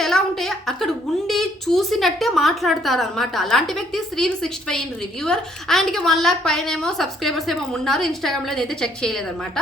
వ్యక్తులు ఎలా ఉంటే అక్కడ ఉండి చూసినట్టే మాట్లాడతారు అనమాట అలాంటి వ్యక్తి Srinu sixty five in reviewer ఆయనకి వన్ లాక్ పైన ఏమో సబ్స్క్రైబర్స్ ఏమో ఉన్నారు. ఇన్స్టాగ్రామ్లో అయితే చెక్ చేయలేదన్నమాట.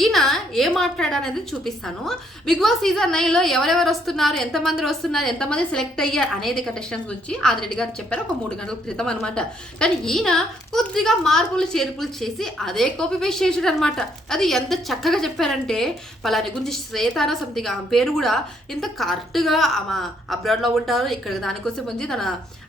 ఈయన ఏం మాట్లాడారనేది చూపిస్తాను. బిగ్ బాస్ సీజన్ నైన్లో ఎవరెవరు వస్తున్నారు? ఎంతమంది వస్తున్నారు? ఎంతమంది సెలెక్ట్ అయ్యారు? అనేది కంటెస్టెంట్స్ గురించి ఆదిరెడ్డి గారు చెప్పారు. ఒక మూడు గంటల క్రితం అనమాట కానీ ఈయన కొద్దిగా మార్పులు చేర్పులు చేసి అదే కాపీ పేస్ట్ చేసాడు అనమాట అది ఎంత చక్కగా చెప్పారంటే పలాని గురించి శ్వేతాన సంథింగ్ ఆ పేరు కూడా ఇంత కరెక్ట్గా ఆమె అబ్రాడ్లో ఉంటారు ఇక్కడ దానికోసం వచ్చి తన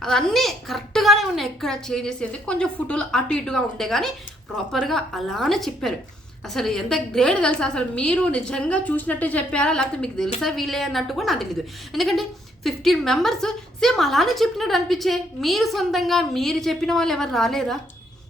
అదన్నీ కరెక్ట్గానే ఉన్నాయి. ఎక్కడ చేంజ్ చేసేది? కొంచెం ఫోటోలు అటు ఇటుగా ఉంటే కానీ ప్రాపర్గా అలానే చెప్పారు. అసలు ఎంత గ్రేట్ తెలుసా? అసలు మీరు నిజంగా చూసినట్టే చెప్పారా? లేకపోతే మీకు తెలుసా వీళ్ళే అన్నట్టు కూడా నాకు తెలియదు ఎందుకంటే ఫిఫ్టీన్ మెంబర్స్ సేమ్ అలానే చెప్పినట్టు అనిపించే మీరు సొంతంగా మీరు చెప్పిన వాళ్ళు ఎవరు రాలేదా?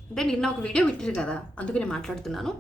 అంటే నిన్న ఒక వీడియో పెట్టారు కదా అందుకు నేను మాట్లాడుతున్నాను.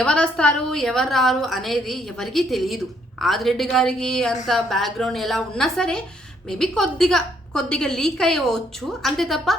ఎవరు వస్తారు ఎవరు రారు అనేది ఎవరికీ తెలియదు ఆదిరెడ్డి గారికి అంత బ్యాక్గ్రౌండ్ ఎలా ఉన్నా సరే మేబీ కొద్దిగా కొద్దిగా లీక్ అయ్యవచ్చు. అంతే తప్ప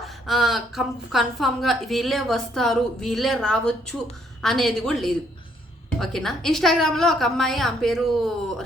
కం కన్ఫామ్గా వీళ్ళే వస్తారు వీళ్ళే రావచ్చు అనేది కూడా లేదు. ఓకేనా ఇన్స్టాగ్రామ్లో ఒక అమ్మాయి ఆమె పేరు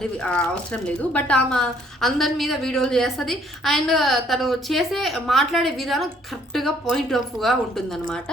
రివి అవసరం లేదు. బట్ ఆమె అందరి మీద వీడియోలు చేస్తుంది. అండ్ తను చేసే మాట్లాడే విధానం కరెక్ట్గా పాయింట్ ఆఫ్గా ఉంటుందన్నమాట.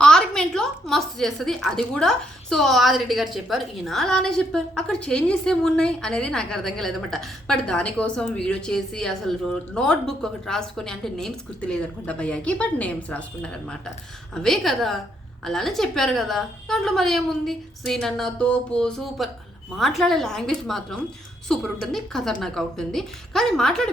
ఆర్గ్యుమెంట్లో మస్తు చేస్తుంది. అది కూడా సో ఆదిరెడ్డి గారు చెప్పారు. ఈయన అలానే చెప్పారు. అక్కడ చేంజెస్ ఏమి ఉన్నాయి అనేది నాకు అర్థం కాలేదన్నమాట. బట్ దానికోసం వీడియో చేసి అసలు నోట్బుక్ ఒకటి రాసుకొని అంటే నేమ్స్ గుర్తులేదు అనుకుంటా భయ్యాకి బట్ నేమ్స్ రాసుకున్నారనమాట అవే కదా. అలానే చెప్పారు కదా. దాంట్లో మరి ఏముంది? శ్రీనన్న తోపు సూపర్ మాట్లాడే లాంగ్వేజ్ మాత్రం సూపర్ ఉంటుంది ఖతర్నాక్ ఉంటుంది కానీ మాట్లాడే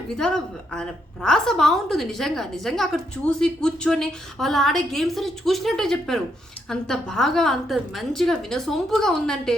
విధానం ఆయన ప్రాస బాగుంటుంది నిజంగా. నిజంగా అక్కడ చూసి కూర్చొని వాళ్ళు ఆడే గేమ్స్ అని చూసినట్టే చెప్పారు. అంత బాగా అంత మంచిగా వినసొంపుగా ఉందంటే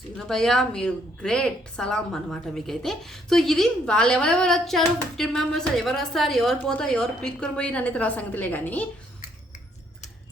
శ్రీనభయ్య మీరు గ్రేట్ సలాం అనమాట మీకైతే. సో ఇది వాళ్ళు ఎవరెవరు వచ్చారు ఫిఫ్టీన్ మెంబర్స్ ఎవరు వస్తారు ఎవరు పోతారు ఎవరు పీక్కొని పోయిన అనేది రా సంగతిలే కానీ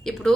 ఇప్పుడు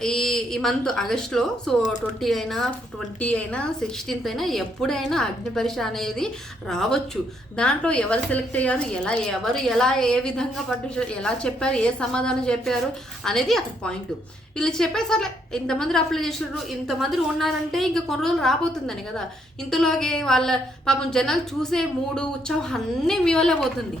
ఈ ఈ మంత్ ఆగస్ట్లో సో ట్వంటీ అయినా ట్వంటీ అయినా సిక్స్టీన్త్ అయినా ఎప్పుడైనా అగ్ని పరీక్ష అనేది రావచ్చు. దాంట్లో ఎవరు సెలెక్ట్ అయ్యారు ఎలా ఎవరు ఎలా ఏ విధంగా పట్టించారు ఎలా చెప్పారు ఏ సమాధానం చెప్పారు అనేది అక్కడ పాయింట్. వీళ్ళు చెప్పేసర్లే ఇంతమంది అప్లై చేసారు ఇంతమంది ఉన్నారంటే ఇంకా కొన్ని రోజులు రాబోతుందని కదా. ఇంతలోకి వాళ్ళ పాపం జనాలు చూసే మూడు ఉత్సవం అన్నీ మీ వల్లే పోతుంది.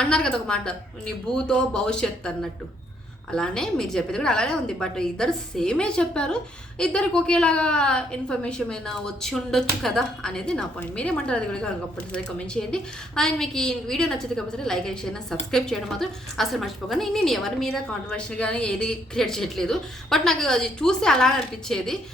అన్నారు కదా ఒక మాట నీ భూతో భవిష్యత్ అన్నట్టు. అలానే మీరు చెప్పేది కూడా అలానే ఉంది. బట్ ఇద్దరు సేమే చెప్పారు. ఇద్దరికి ఒకేలాగా ఇన్ఫర్మేషన్ అయినా వచ్చి ఉండొచ్చు కదా అనేది నా పాయింట్ మీరేమంటారు? అది కూడా కంపల్సరీ కమెంట్ చేయండి. అండ్ మీకు ఈ వీడియో నచ్చితే compulsory like and share subscribe చేయడం మాత్రం అసలు మర్చిపోకండి. నేను ఎవరి మీద కాంట్రవర్షియల్ కానీ ఏది క్రియేట్ చేయట్లేదు. బట్ నాకు అది చూసి అలా అనిపించేది.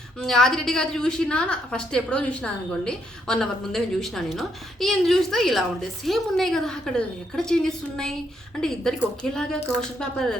ఆదిరెడ్డి గారు చూసినా ఫస్ట్ ఎప్పుడో చూసినా అనుకోండి వన్ అవర్ ముందే చూసినా నేను. ఈయన చూస్తే ఇలా ఉంటుంది సేమ్ ఉన్నాయి కదా. అక్కడ ఎక్కడ చేంజెస్ ఉన్నాయి? అంటే ఇద్దరికి ఒకేలాగా క్వశ్చన్ పేపర్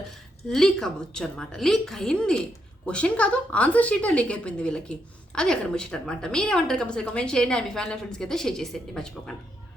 లీక్ అవ్వచ్చు అనమాట లీక్ అయింది. క్వశ్చన్ కాదు ఆన్సర్ షీటే లీక్ అయిపోయింది వీళ్ళకి. అది అక్కడ ముచ్చట అనమాట మీరేమంటారు? కంపల్సరీ కమెంట్ చేయండి. మీ ఫ్యామిలీ ఫ్రెండ్స్కి అయితే షేర్ చేసేయండి. మర్చిపోకండి.